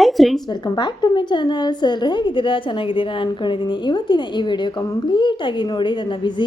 Hi friends welcome back to my channel sir ಹೇಗಿದ್ದೀರಾ? ಚೆನ್ನಾಗಿದ್ದೀರಾ ಅಂದ್ಕೊಂಡಿದ್ದೀನಿ ಇವತ್ತಿನ ಈ ವಿಡಿಯೋ ಕಂಪ್ಲೀಟಾಗಿ ನೋಡಿ, ನನ್ನ ಬ್ಯುಸಿ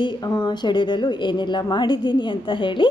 ಶೆಡ್ಯೂಲಲ್ಲೂ ಏನೆಲ್ಲ ಮಾಡಿದ್ದೀನಿ ಅಂತ ಹೇಳಿ.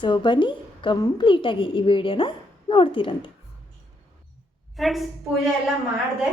ಸೊ ಬನ್ನಿ ಕಂಪ್ಲೀಟಾಗಿ ಈ ವಿಡಿಯೋನ ನೋಡ್ತೀರಂತೆ. ಫ್ರೆಂಡ್ಸ್ ಪೂಜೆ ಎಲ್ಲ ಮಾಡಿದೆ.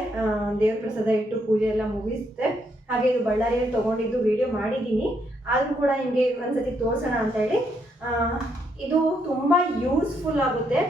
ದೇವ್ರ ಪ್ರಸಾದ ಇಟ್ಟು ಪೂಜೆ ಎಲ್ಲ ಮುಗಿಸಿದೆ. ಹಾಗೆ ಇದು ಬಳ್ಳಾರಿಯಲ್ಲಿ ತೊಗೊಂಡಿದ್ದು ವಿಡಿಯೋ ಮಾಡಿದ್ದೀನಿ. ಆದರೂ ಕೂಡ ನಿಮಗೆ ಒಂದ್ಸತಿ ತೋರಿಸೋಣ ಅಂತ ಹೇಳಿ. ಇದು ತುಂಬ ಯೂಸ್ಫುಲ್ ಆಗುತ್ತೆ.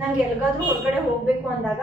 ನನಗೆ ಎಲ್ಗಾದ್ರೂ ಹೊರಗಡೆ ಹೋಗಬೇಕು ಅಂದಾಗ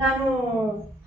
ನಾನು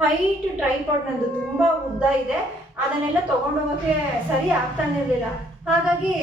ಹೈಟ್ ಟ್ರೈಪಾಡ್ ನಂದು ತುಂಬ ಉದ್ದ ಇದೆ. ಅದನ್ನೆಲ್ಲ ತೊಗೊಂಡೋಗೋಕ್ಕೆ ಸರಿ ಆಗ್ತಾನೆ ಇರಲಿಲ್ಲ. ಹಾಗಾಗಿ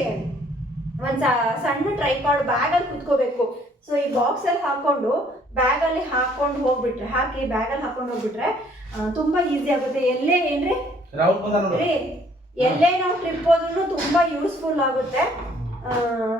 ಒಂದು ಸಣ್ಣ ಟ್ರೈಪಾಡ್ ಬ್ಯಾಗಲ್ಲಿ ಕುತ್ಕೋಬೇಕು. ಸೊ ಈ ಬಾಕ್ಸಲ್ಲಿ ಹಾಕೊಂಡು ಬ್ಯಾಗಲ್ಲಿ ಹಾಕೊಂಡು ಹೋಗ್ಬಿಟ್ರೆ ಹಾಕಿ ಬ್ಯಾಗಲ್ಲಿ ಹಾಕೊಂಡು ಹೋಗ್ಬಿಟ್ರೆ ತುಂಬಾ ಈಸಿ ಆಗುತ್ತೆ. ಎಲ್ಲೇ ಏನ್ರಿ? ರೀ ಎಲ್ಲೇ ನಾವು ಟ್ರಿಪ್ ಹೋದ್ರೂ ತುಂಬಾ ಯೂಸ್ಫುಲ್ ಆಗುತ್ತೆ.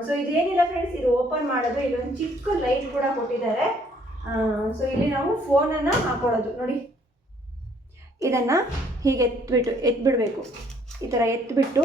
ಸೊ ಇದೇನಿಲ್ಲ ಫ್ರೆಂಡ್ಸ್ ಇದು ಓಪನ್ ಮಾಡೋದು. ಇಲ್ಲೊಂದು ಚಿಕ್ಕ ಲೈಟ್ ಕೂಡ ಕೊಟ್ಟಿದ್ದಾರೆ. ಸೊ ಇಲ್ಲಿ ನಾವು ಫೋನನ್ನು ಹಾಕೊಳ್ಳೋದು ನೋಡಿ. ಇದನ್ನು ಹೀಗೆ ಎತ್ಬಿಟ್ಟು ಎತ್ಬಿಡಬೇಕು. ಈ ಥರ ಎತ್ಬಿಟ್ಟು.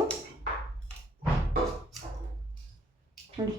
ನೋಡಿ.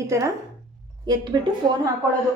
ಈ ಥರ ಎತ್ಬಿಟ್ಟು ಫೋನ್ ಹಾಕೊಳ್ಳೋದು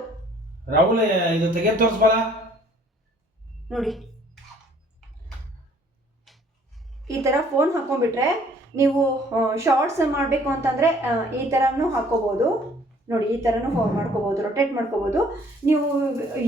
ರಾಹುಲ್ ಇದು ತೆಗೆದು ತೋರಿಸ್ಬಲ್ಲ ನೋಡಿ. ಈ ಥರ ಫೋನ್ ಹಾಕೊಂಡ್ಬಿಟ್ರೆ ನೀವು ಶಾರ್ಟ್ಸ್ ಮಾಡಬೇಕು ಅಂತಂದರೆ ಈ ಥರನೂ ಹಾಕೋಬೋದು. ನೋಡಿ, ಈ ಥರನೂ ಮಾಡ್ಕೋಬೋದು ರೊಟೇಟ್ ಮಾಡ್ಕೋಬೋದು. ನೀವು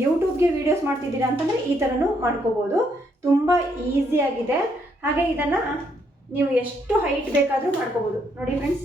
ಯೂಟ್ಯೂಬ್ಗೆ ವೀಡಿಯೋಸ್ ಮಾಡ್ತಿದ್ದೀರಾ ಅಂತಂದರೆ ಈ ಥರನೂ ಮಾಡ್ಕೋಬೋದು. ತುಂಬ ಈಸಿಯಾಗಿದೆ ಹಾಗೆ ಇದನ್ನು ನೀವು ಎಷ್ಟು ಹೈಟ್ ಬೇಕಾದರೂ ಮಾಡ್ಕೋಬೋದು. ನೋಡಿ ಫ್ರೆಂಡ್ಸ್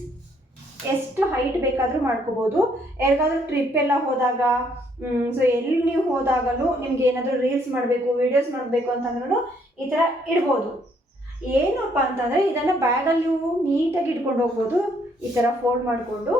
ಎಷ್ಟು ಹೈಟ್ ಬೇಕಾದರೂ ಮಾಡ್ಕೋಬೋದು. ಯಾರಿಗಾದರೂ ಟ್ರಿಪ್ ಎಲ್ಲ ಹೋದಾಗ ಸೊ ಎಲ್ಲಿ ನೀವು ಹೋದಾಗಲೂ ನಿಮ್ಗೆ ಏನಾದರೂ ರೀಲ್ಸ್ ಮಾಡಬೇಕು ವೀಡಿಯೋಸ್ ಮಾಡಬೇಕು ಅಂತಂದ್ರೂ ಈ ಥರ ಇಡ್ಬೋದು. ಏನಪ್ಪ ಅಂತಂದರೆ ಇದನ್ನು ಬ್ಯಾಗಲ್ಲಿ ನೀವು ನೀಟಾಗಿ ಇಟ್ಕೊಂಡು ಹೋಗ್ಬೋದು. ಈ ಥರ ಫೋಲ್ಡ್ ಮಾಡಿಕೊಂಡು.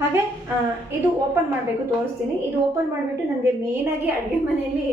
ಹಾಗೆ ಇದು ಓಪನ್ ಮಾಡಬೇಕು ತೋರಿಸ್ತೀನಿ. ಇದು ಓಪನ್ ಮಾಡಿಬಿಟ್ಟು ನನಗೆ ಮೇಯ್ನಾಗಿ ಅಡುಗೆ ಮನೆಯಲ್ಲಿ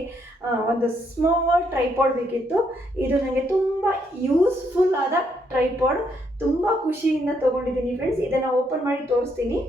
ಒಂದು ಸ್ಮಾಲ್ ಟ್ರೈಪಾಡ್ ಬೇಕಿತ್ತು. ಇದು ನನಗೆ ತುಂಬ ಯೂಸ್ಫುಲ್ ಆದ ಟ್ರೈಪಾಡ್ ತುಂಬ ಖುಷಿಯಿಂದ ತೊಗೊಂಡಿದ್ದೀನಿ ಫ್ರೆಂಡ್ಸ್ ಇದನ್ನು ಓಪನ್ ಮಾಡಿ ತೋರಿಸ್ತೀನಿ.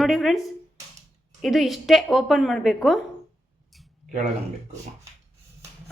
ನೋಡಿ ಫ್ರೆಂಡ್ಸ್ ಇದು ಇಷ್ಟೇ ಓಪನ್ ಮಾಡಬೇಕು.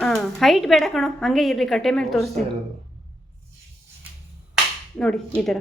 ಹಾಂ ಹೈಟ್ ಬೇಡ ಕಣೋ. ಹಂಗೆ ಇರಲಿ ಕಟ್ಟೆ ಮೇಲೆ ತೋರಿಸ್ತೀನಿ. ನೋಡಿ ಈ ಥರ.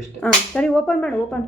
ಇಷ್ಟೇ. ಹಾಂ ಸರಿ ಓಪನ್ ಮಾಡು ಓಪನ್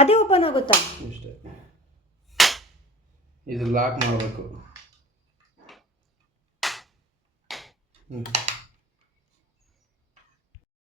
ಅದೇ ಓಪನ್ ಆಗುತ್ತಾ? ಇಷ್ಟೇ. ಇದು ಲಾಕ್ ಮಾಡಬೇಕು.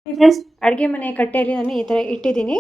ಫ್ರೆಂಡ್ಸ್ ಅಡುಗೆ ಮನೆ ಕಟ್ಟೆಯಲ್ಲಿ ನಾನು ಈ ಥರ ಇಟ್ಟಿದ್ದೀನಿ.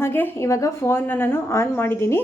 ಹಾಗೆ ಇವಾಗ ಫೋನ್ನ ನಾನು ಆನ್ ಮಾಡಿದ್ದೀನಿ.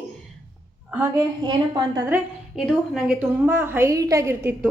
ಹಾಗೆ ಏನಪ್ಪ ಅಂತಂದರೆ ಇದು ನನಗೆ ತುಂಬ ಹೈಟಾಗಿರ್ತಿತ್ತು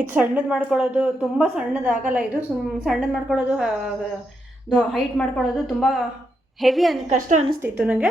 ಇದು ಸಣ್ಣದು ಮಾಡ್ಕೊಳ್ಳೋದು ತುಂಬ ಸಣ್ಣದಾಗಲ್ಲ ಇದು. ಸುಮ್ ಸಣ್ಣದು ಮಾಡ್ಕೊಳ್ಳೋದು ಹೈಟ್ ಮಾಡ್ಕೊಳ್ಳೋದು ತುಂಬ ಹೆವಿ ಅನ್, ಕಷ್ಟ ಅನ್ನಿಸ್ತಿತ್ತು ನನಗೆ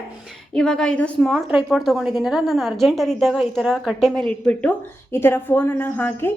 ಇವಾಗ ಇದು ಸ್ಮಾಲ್ ಟ್ರೈಪಾಡ್ ತೊಗೊಂಡಿದ್ದೀನಲ್ಲ, ನಾನು ಅರ್ಜೆಂಟಲ್ಲಿ ಇದ್ದಾಗ ಈ ಥರ ಕಟ್ಟೆ ಮೇಲೆ ಇಟ್ಬಿಟ್ಟು ಈ ಥರ ಫೋನನ್ನು ಹಾಕಿ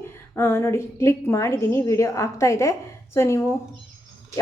ನೋಡಿ ಕ್ಲಿಕ್ ಮಾಡಿದ್ದೀನಿ ವಿಡಿಯೋ ಆಗ್ತಾಯಿದೆ ಸೊ ನೀವು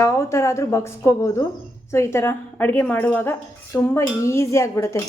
ಯಾವ ಥರ ಆದರೂ ಬಗ್ಸ್ಕೋಬೋದು. ಸೊ ಈ ಥರ ಅಡುಗೆ ಮಾಡುವಾಗ ತುಂಬ ಈಸಿ ಆಗಿಬಿಡುತ್ತೆ.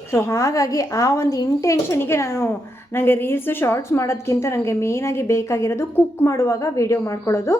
ಸೊ ಹಾಗಾಗಿ ಆ ಒಂದು ಇಂಟೆನ್ಷನಿಗೆ ನಾನು ನನಗೆ ರೀಲ್ಸು ಶಾರ್ಟ್ಸ್ ಮಾಡೋದಕ್ಕಿಂತ ನನಗೆ ಮೇಯ್ನಾಗಿ ಬೇಕಾಗಿರೋದು ಕುಕ್ ಮಾಡುವಾಗ ವೀಡಿಯೋ ಮಾಡ್ಕೊಳ್ಳೋದು.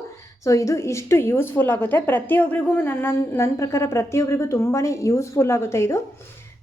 ಸೊ ಇದು ಇಷ್ಟು ಯೂಸ್ಫುಲ್ ಆಗುತ್ತೆ. ಪ್ರತಿಯೊಬ್ಬರಿಗೂ ನನ್ನ ನನ್ನ ಪ್ರಕಾರ ಪ್ರತಿಯೊಬ್ಬರಿಗೂ ತುಂಬಾ ಯೂಸ್ಫುಲ್ ಆಗುತ್ತೆ ಇದು.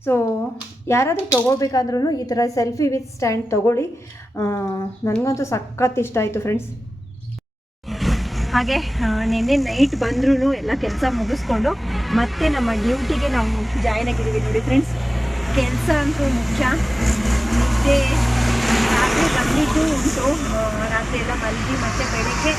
ಸೊ ಯಾರಾದರೂ ತೊಗೋಬೇಕಾದ್ರೂ ಈ ಥರ ಸೆಲ್ಫಿ ವಿತ್ ಸ್ಟ್ಯಾಂಡ್ ತೊಗೊಳ್ಳಿ. ನನಗಂತೂ ಸಖತ್ ಇಷ್ಟ ಆಯಿತು ಫ್ರೆಂಡ್ಸ್ ಹಾಗೆ ನಿನ್ನೆ ನೈಟ್ ಬಂದ್ರೂ ಎಲ್ಲ ಕೆಲಸ ಮುಗಿಸ್ಕೊಂಡು ಮತ್ತೆ ನಮ್ಮ ಡ್ಯೂಟಿಗೆ ನಾವು ಜಾಯ್ನ್ ಆಗಿದ್ದೀವಿ ನೋಡಿ ಫ್ರೆಂಡ್ಸ್ ಕೆಲಸ ಅಂತೂ ಮುಖ್ಯ. ನಿದ್ದೆ ರಾತ್ರಿ ಬಂದಿದ್ದು ಉಂಟು ರಾತ್ರಿ ಎಲ್ಲ ಮಲಗಿ ಮತ್ತೆ ಬೆಳಗ್ಗೆ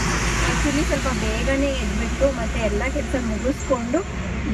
ಆ್ಯಕ್ಚುಲಿ ಸ್ವಲ್ಪ ಬೇಗನೆ ಎದ್ಬಿಟ್ಟು ಮತ್ತು ಎಲ್ಲ ಕೆಲಸ ಮುಗಿಸ್ಕೊಂಡು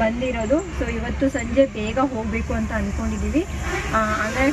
ಬಂದಿರೋದು. ಸೊ ಇವತ್ತು ಸಂಜೆ ಬೇಗ ಹೋಗಬೇಕು ಅಂತ ಅಂದ್ಕೊಂಡಿದ್ದೀವಿ ಅಂದರೆ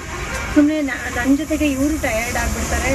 ಸುಮ್ಮನೆ ನನ್ನ ಜೊತೆಗೆ ಇವರು ಟಯರ್ಡ್ ಆಗಿಬಿಡ್ತಾರೆ.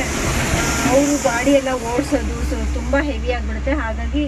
ಅವರು ಗಾಡಿ ಎಲ್ಲ ಓಡಿಸೋದು ಸೊ ತುಂಬ ಹೆವಿ ಆಗಿಬಿಡುತ್ತೆ. ಹಾಗಾಗಿ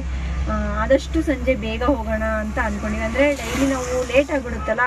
ಆದಷ್ಟು ಸಂಜೆ ಬೇಗ ಹೋಗೋಣ ಅಂತ ಅಂದ್ಕೊಂಡಿವಿ ಅಂದರೆ ಡೈಲಿ ನಾವು ಲೇಟ್ ಆಗಿಬಿಡುತ್ತಲ್ಲ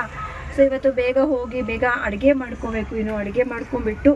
ಸೊ ಇವತ್ತು ಬೇಗ ಹೋಗಿ ಬೇಗ ಅಡುಗೆ ಮಾಡ್ಕೋಬೇಕು. ಇನ್ನು ಅಡುಗೆ ಮಾಡ್ಕೊಂಬಿಟ್ಟು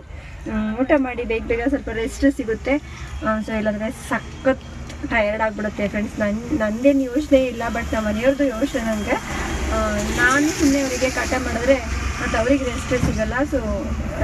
ಊಟ ಮಾಡಿ ಬೇಗ ಬೇಗ ಸ್ವಲ್ಪ ರೆಸ್ಟ್ ಸಿಗುತ್ತೆ. ಸೊ ಇಲ್ಲಾಂದರೆ ಸಖತ್ ಟಯರ್ಡ್ ಆಗಿಬಿಡುತ್ತೆ ಫ್ರೆಂಡ್ಸ್ ನನ್ನ ನಂದೇನು ಯೋಚನೆ ಇಲ್ಲ ಬಟ್ ನಮ್ಮ ಮನೆಯವ್ರದ್ದು ಯೋಚನೆ ನನಗೆ ನಾನು ಸುಮ್ಮನೆ ಅವರಿಗೆ ಕಾಟ ಮಾಡಿದ್ರೆ ಮತ್ತು ಅವ್ರಿಗೆ ರೆಸ್ಟ್ ಸಿಗಲ್ಲ ಸೊ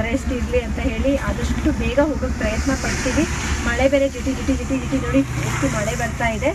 ರೆಸ್ಟ್ ಇರಲಿ ಅಂತ ಹೇಳಿ ಆದಷ್ಟು ಬೇಗ ಹೋಗೋಕ್ಕೆ ಪ್ರಯತ್ನ ಪಡ್ತೀವಿ ಮಳೆ ಬೇರೆ ಜಿಟಿ ಜಿಟಿ ಜಿಟಿ ಜಿಟಿ ನೋಡಿ ಎಷ್ಟು ಮಳೆ ಬರ್ತಾ ಇದೆ.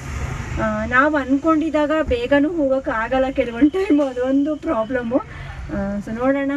ನಾವು ಅಂದ್ಕೊಂಡಿದ್ದಾಗ ಬೇಗನೂ ಹೋಗೋಕೆ ಆಗಲ್ಲ ಕೆಲವೊಂದು ಟೈಮ್ ಅದೊಂದು ಪ್ರಾಬ್ಲಮ್ಮು ಸೊ ನೋಡೋಣ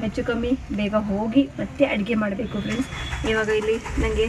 ಹೆಚ್ಚು ಕಮ್ಮಿ ಬೇಗ ಹೋಗಿ ಮತ್ತೆ ಅಡುಗೆ ಮಾಡಬೇಕು ಫ್ರೆಂಡ್ಸ್ ಇವಾಗ ಇಲ್ಲಿ ನನಗೆ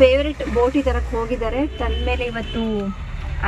ಫೇವ್ರೆಟ್ ಬೋಟಿ ತರಕ್ಕೆ ಹೋಗಿದ್ದಾರೆ. ತಂದಮೇಲೆ ಇವತ್ತು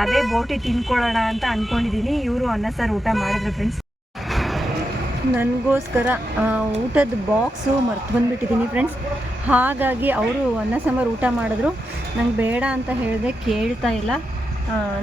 ಅದೇ ಬೋಟಿ ತಿನ್ಕೊಳ್ಳೋಣ ಅಂತ ಅಂದ್ಕೊಂಡಿದ್ದೀನಿ ಇವರು ಅನ್ನ ಸಾರು ಊಟ ಮಾಡಿದ್ರು ಫ್ರೆಂಡ್ಸ್ ನನಗೋಸ್ಕರ ಊಟದ ಬಾಕ್ಸು ಮರ್ತು ಬಂದುಬಿಟ್ಟಿದ್ದೀನಿ ಫ್ರೆಂಡ್ಸ್ ಹಾಗಾಗಿ ಅವರು ಅನ್ನ ಸಾಂಬಾರು ಊಟ ಮಾಡಿದ್ರು. ನಂಗೆ ಬೇಡ ಅಂತ ಹೇಳಿದೆ ಕೇಳ್ತಾ ಇಲ್ಲ.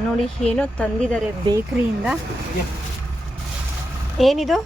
ನೋಡಿ ಏನೋ ತಂದಿದ್ದಾರೆ ಬೇಕ್ರಿಯಿಂದ. ಏನಿದು?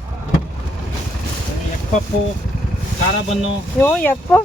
ಖಾರ ಬನ್ನು.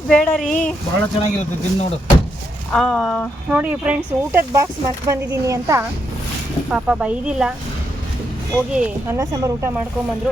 ಬೇಡ ರೀ. ಬಹಳ ಚೆನ್ನಾಗಿರುತ್ತೆ ತಿಂದು ನೋಡು. ನೋಡಿ ಫ್ರೆಂಡ್ಸ್ ಊಟದ ಬಾಕ್ಸ್ ಮರ್ತು ಬಂದಿದ್ದೀನಿ ಅಂತ. ಪಾಪ ಬೈದಿಲ್ಲ. ಹೋಗಿ ಅನ್ನ ಸಾಂಬಾರು ಊಟ ಮಾಡ್ಕೊಂಬಂದರು.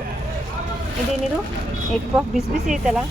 ಇದೇನಿದು? ಎಗ್ ಪಫ್ ಬಿಸಿ ಬಿಸಿ ಐತಲ್ಲ?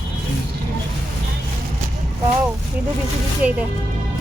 ವಾವ್ ಇದು ಬಿಸಿ ಬಿಸಿ ಇದೆ.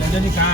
ಗಂಜನಿಕಾ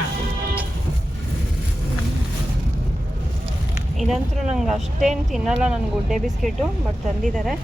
ಇದಂತೂ ನಂಗೆ ಅಷ್ಟೇನು ತಿನ್ನಲ್ಲ ನನ್ನ ಗುಡ್ಡೆ ಬಿಸ್ಕೆಟು ಬಟ್ ತಂದಿದ್ದಾರೆ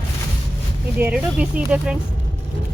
ಇದೆರಡು ಬಿಸಿ ಇದೆ ಫ್ರೆಂಡ್ಸ್.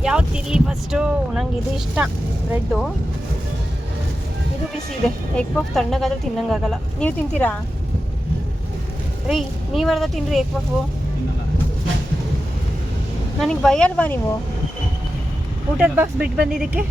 ಯಾವ್ದು ತಿರ್ಲಿ ಫಸ್ಟು? ನಂಗೆ ಇದು ಇಷ್ಟ. ಬ್ರೆಡ್ಡು ಇದು ಬಿಸಿ ಇದೆ. ಎಗ್ ಪಫ್ ತಣ್ಣಗಾದ್ರೆ ತಿನ್ನಂಗಾಗಲ್ಲ ನೀವು ತಿಂತೀರಾ? ರೀ ನೀವರ್ದ ತಿನ್ರಿ ಎಗ್ ಪಫು ನನಗೆ ಅಲ್ವಾ ನೀವು? ಊಟದ ಬಾಕ್ಸ್ ಬಿಟ್ಟು ಬಂದಿದ್ದಕ್ಕೆ?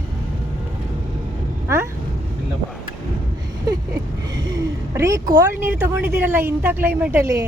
ರೀ ಕೋಲ್ಡ್ ನೀರು ತಗೊಂಡಿದ್ದೀರಲ್ಲ ಇಂಥ ಕ್ಲೈಮೇಟಲ್ಲಿ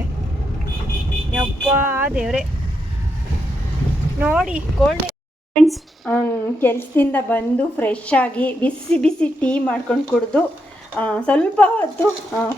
ಯಪ್ಪ ದೇವ್ರೆ. ನೋಡಿ ಕೋಲ್ಡ್ ಫ್ರೆಂಡ್ಸ್ ಕೆಲಸದಿಂದ ಬಂದು ಫ್ರೆಶ್ ಆಗಿ ಬಿಸಿ ಬಿಸಿ ಟೀ ಮಾಡ್ಕೊಂಡು ಕುಡಿದು ಸ್ವಲ್ಪ ಹೊತ್ತು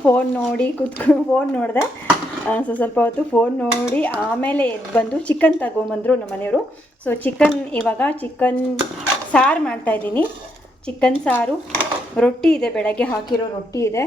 ಫೋನ್ ನೋಡಿ ಕುತ್ಕೊಂಡು ಫೋನ್ ನೋಡಿದೆ. ಸೊ ಸ್ವಲ್ಪ ಹೊತ್ತು ಫೋನ್ ನೋಡಿ ಆಮೇಲೆ ಎದ್ದು ಬಂದು ಚಿಕನ್ ತಗೊಂಬಂದರು ನಮ್ಮ ಮನೆಯವರು. ಸೊ ಚಿಕನ್ ಇವಾಗ ಚಿಕನ್ ಸಾರು ಮಾಡ್ತಾಯಿದ್ದೀನಿ ಚಿಕನ್ ಸಾರು, ರೊಟ್ಟಿ ಇದೆ, ಬೆಳಗ್ಗೆ ಹಾಕಿರೋ ರೊಟ್ಟಿ ಇದೆ.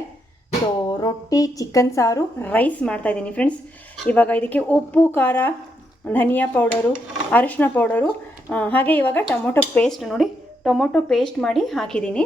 ಸೊ ರೊಟ್ಟಿ ಚಿಕನ್ ಸಾರು ರೈಸ್ ಮಾಡ್ತಾಯಿದ್ದೀನಿ ಫ್ರೆಂಡ್ಸ್ ಇವಾಗ ಇದಕ್ಕೆ ಉಪ್ಪು, ಖಾರ, ಧನಿಯಾ ಪೌಡರು ಅರಿಶಿನ ಪೌಡರು ಹಾಗೆ ಇವಾಗ ಟೊಮೊಟೊ ಪೇಸ್ಟ್ ನೋಡಿ, ಟೊಮೊಟೊ ಪೇಸ್ಟ್ ಮಾಡಿ ಹಾಕಿದ್ದೀನಿ.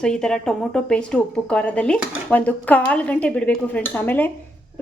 ಸೊ ಈ ಥರ ಟೊಮೊಟೊ ಪೇಸ್ಟು ಉಪ್ಪು ಖಾರದಲ್ಲಿ ಒಂದು ಕಾಲು ಗಂಟೆ ಬಿಡಬೇಕು ಫ್ರೆಂಡ್ಸ್ ಆಮೇಲೆ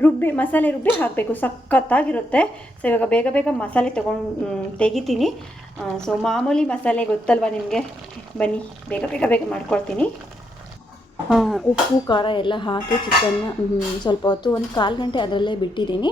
ರುಬ್ಬಿ, ಮಸಾಲೆ ರುಬ್ಬಿ ಹಾಕಬೇಕು. ಸಖತ್ತಾಗಿರುತ್ತೆ. ಸೊ ಇವಾಗ ಬೇಗ ಬೇಗ ಮಸಾಲೆ ತೊಗೊಂಡು ತೆಗಿತೀನಿ. ಸೊ ಮಾಮೂಲಿ ಮಸಾಲೆ ಗೊತ್ತಲ್ವಾ ನಿಮಗೆ? ಬನ್ನಿ, ಬೇಗ ಬೇಗ ಬೇಗ ಮಾಡ್ಕೊಳ್ತೀನಿ. ಉಪ್ಪು, ಖಾರ ಎಲ್ಲ ಹಾಕಿ ಚಿಕನ್ನ ಸ್ವಲ್ಪ ಹೊತ್ತು ಒಂದು ಕಾಲು ಗಂಟೆ ಅದರಲ್ಲೇ ಬಿಟ್ಟಿದ್ದೀನಿ.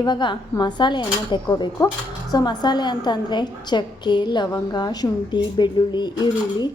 ಇವಾಗ ಮಸಾಲೆಯನ್ನು ತೆಕ್ಕೋಬೇಕು. ಸೊ ಮಸಾಲೆ ಅಂತಂದರೆ ಚಕ್ಕೆ, ಲವಂಗ, ಶುಂಠಿ, ಬೆಳ್ಳುಳ್ಳಿ, ಈರುಳ್ಳಿ,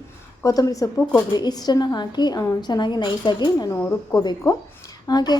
ಕೊತ್ತಂಬರಿ ಸೊಪ್ಪು, ಕೊಬ್ಬರಿ ಇಷ್ಟನ್ನು ಹಾಕಿ ಚೆನ್ನಾಗಿ ನೈಸಾಗಿ ನಾನು ರುಬ್ಕೋಬೇಕು. ಹಾಗೆ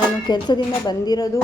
ನಾನು ಕೆಲಸದಿಂದ ಬಂದಿರೋದು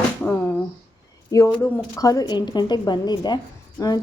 ಏಳು ಮುಕ್ಕಾಲು ಎಂಟು ಗಂಟೆಗೆ ಬಂದಿದ್ದೆ.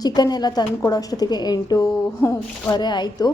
ಚಿಕನ್ ಎಲ್ಲ ತಂದು ಕೊಡೋ ಅಷ್ಟೊತ್ತಿಗೆ ಎಂಟೂವರೆ ಆಯಿತು.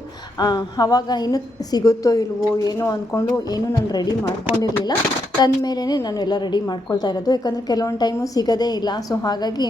ಆವಾಗ ಇನ್ನೂ ಸಿಗುತ್ತೋ ಇಲ್ವೋ ಏನೋ ಅಂದ್ಕೊಂಡು ಏನೂ ನಾನು ರೆಡಿ ಮಾಡ್ಕೊಂಡಿರಲಿಲ್ಲ. ತಂದ ಮೇಲೇ ನಾನು ಎಲ್ಲ ರೆಡಿ ಮಾಡ್ಕೊಳ್ತಾ ಇರೋದು. ಯಾಕಂದರೆ ಕೆಲವೊಂದು ಟೈಮು ಸಿಗೋದೇ ಇಲ್ಲ. ಸೊ ಹಾಗಾಗಿ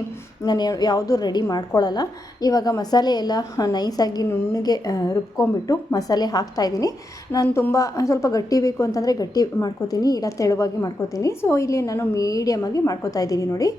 ನಾನು ಯಾವುದೂ ರೆಡಿ ಮಾಡ್ಕೊಳ್ಳಲ್ಲ ಇವಾಗ ಮಸಾಲೆ ಎಲ್ಲ ನೈಸಾಗಿ ನುಣ್ಣಗೆ ರುಬ್ಕೊಂಬಿಟ್ಟು ಮಸಾಲೆ ಹಾಕ್ತಾಯಿದ್ದೀನಿ ನಾನು ತುಂಬ, ಸ್ವಲ್ಪ ಗಟ್ಟಿ ಬೇಕು ಅಂತಂದರೆ ಗಟ್ಟಿ ಮಾಡ್ಕೋತೀನಿ. ಇಲ್ಲ ತೆಳುವಾಗಿ ಮಾಡ್ಕೋತೀನಿ. ಸೊ ಇಲ್ಲಿ ನಾನು ಮೀಡಿಯಮಾಗಿ ಮಾಡ್ಕೋತಾ ಇದ್ದೀನಿ ನೋಡಿ.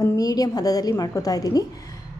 ಒಂದು ಮೀಡಿಯಮ್ ಹದದಲ್ಲಿ ಮಾಡ್ಕೋತಾ ಇದ್ದೀನಿ.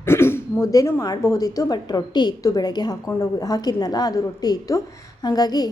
ಮುದ್ದೆನೂ ಮಾಡಬಹುದಿತ್ತು ಬಟ್ ರೊಟ್ಟಿ ಇತ್ತು ಬೆಳಗ್ಗೆ ಹಾಕ್ಕೊಂಡು ಹೋಗಿ, ಹಾಕಿದ್ನಲ್ಲ, ಅದು ರೊಟ್ಟಿ ಇತ್ತು. ಹಾಗಾಗಿ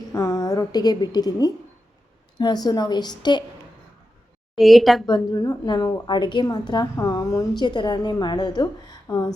ರೊಟ್ಟಿಗೆ ಬಿಟ್ಟಿದ್ದೀನಿ. ಸೊ ನಾವು ಎಷ್ಟೇ ಲೇಟಾಗಿ ಬಂದ್ರೂ ನಾನು ಅಡುಗೆ ಮಾತ್ರ ಮುಂಚೆ ಥರನೇ ಮಾಡೋದು.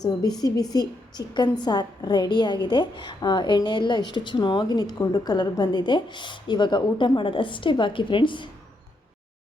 ಸೊ ಬಿಸಿ ಬಿಸಿ ಚಿಕನ್ ಸಾರು ರೆಡಿಯಾಗಿದೆ ಎಣ್ಣೆ ಎಲ್ಲ ಎಷ್ಟು ಚೆನ್ನಾಗಿ ನಿಂತ್ಕೊಂಡು ಕಲರ್ ಬಂದಿದೆ. ಇವಾಗ ಊಟ ಮಾಡೋದು ಅಷ್ಟೇ ಬಾಕಿ ಫ್ರೆಂಡ್ಸ್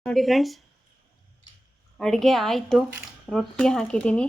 ನೋಡಿ ಫ್ರೆಂಡ್ಸ್ ಅಡುಗೆ ಆಯಿತು. ರೊಟ್ಟಿ ಹಾಕಿದ್ದೀನಿ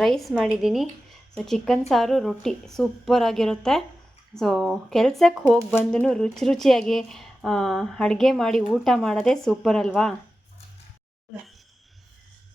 ರೈಸ್ ಮಾಡಿದ್ದೀನಿ. ಸೊ ಚಿಕನ್ ಸಾರು, ರೊಟ್ಟಿ ಸೂಪರಾಗಿರುತ್ತೆ ಸೊ ಕೆಲ್ಸಕ್ಕೆ ಹೋಗಿ ಬಂದು ರುಚಿ ರುಚಿಯಾಗಿ ಅಡುಗೆ ಮಾಡಿ ಊಟ ಮಾಡೋದೇ ಸೂಪರ್ ಅಲ್ವಾ?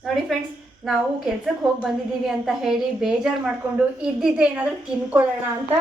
ನೋಡಿ ಫ್ರೆಂಡ್ಸ್ ನಾವು ಕೆಲ್ಸಕ್ಕೆ ಹೋಗಿ ಬಂದಿದ್ದೀವಿ ಅಂತ ಹೇಳಿ ಬೇಜಾರು ಮಾಡಿಕೊಂಡು ಇದ್ದಿದ್ದೆ ಏನಾದರೂ ತಿನ್ಕೊಳ್ಳೋಣ ಅಂತ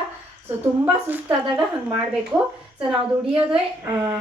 ಸೊ ತುಂಬ ಸುಸ್ತಾದಾಗ ಹಂಗೆ ಮಾಡಬೇಕು. ಸೊ ನಾವು ದುಡಿಯೋದೇ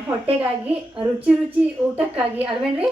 ಹೊಟ್ಟೆಗಾಗಿ, ರುಚಿ ರುಚಿ ಊಟಕ್ಕಾಗಿ ಅಲ್ವೇನ್ರಿ?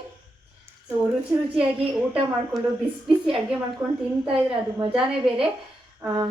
ಸೊ ರುಚಿ ರುಚಿಯಾಗಿ ಊಟ ಮಾಡಿಕೊಂಡು, ಬಿಸಿ ಬಿಸಿ ಅಡುಗೆ ಮಾಡ್ಕೊಂಡು ತಿಂತಾ ಇದ್ರೆ ಅದು ಮಜಾನೇ ಬೇರೆ.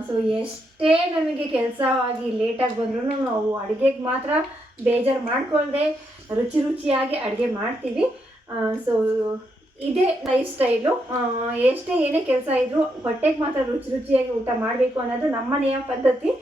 ಸೊ ಎಷ್ಟೇ ನಮಗೆ ಕೆಲಸವಾಗಿ ಲೇಟಾಗಿ ಬಂದ್ರೂ ನಾವು ಅಡುಗೆಗೆ ಮಾತ್ರ ಬೇಜಾರು ಮಾಡ್ಕೊಳ್ಳದೆ ರುಚಿ ರುಚಿಯಾಗಿ ಅಡುಗೆ ಮಾಡ್ತೀವಿ. ಸೊ ಇದೇ ಲೈಫ್ ಸ್ಟೈಲು ಎಷ್ಟೇ ಏನೇ ಕೆಲಸ ಇದ್ದರೂ ಹೊಟ್ಟೆಗೆ ಮಾತ್ರ ರುಚಿ ರುಚಿಯಾಗಿ ಊಟ ಮಾಡಬೇಕು ಅನ್ನೋದು ನಮ್ಮನೆಯ ಪದ್ಧತಿ.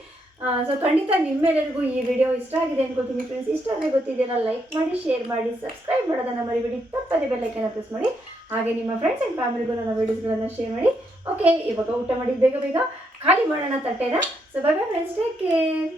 ಸೊ ಖಂಡಿತ ನಿಮ್ಮೆಲ್ಲರಿಗೂ ಈ ವಿಡಿಯೋ ಇಷ್ಟ ಆಗಿದೆ ಅನ್ಕೋತೀನಿ ಫ್ರೆಂಡ್ಸ್ ಇಷ್ಟ ಆದರೆ ಗೊತ್ತಿದೆಯಲ್ಲ ಲೈಕ್ ಮಾಡಿ ಶೇರ್ ಮಾಡಿ ಸಬ್ಸ್ಕ್ರೈಬ್ ಮಾಡೋದನ್ನು ಮರಿಬೇಡಿ. ತಪ್ಪದೆ ಬೆಲ್ಲೈಕನ್ನು ಪ್ರೆಸ್ ಮಾಡಿ. ಹಾಗೆ ನಿಮ್ಮ ಫ್ರೆಂಡ್ಸ್ ಆ್ಯಂಡ್ ಫ್ಯಾಮಿಲಿಗೂ ನನ್ನ ವೀಡಿಯೋಸ್ಗಳನ್ನು ಶೇರ್ ಮಾಡಿ. ಓಕೆ ಇವಾಗ ಊಟ ಮಾಡಿ, ಬೇಗ ಬೇಗ ಖಾಲಿ ಮಾಡೋಣ ತಟ್ಟೆನ. So bye friends take care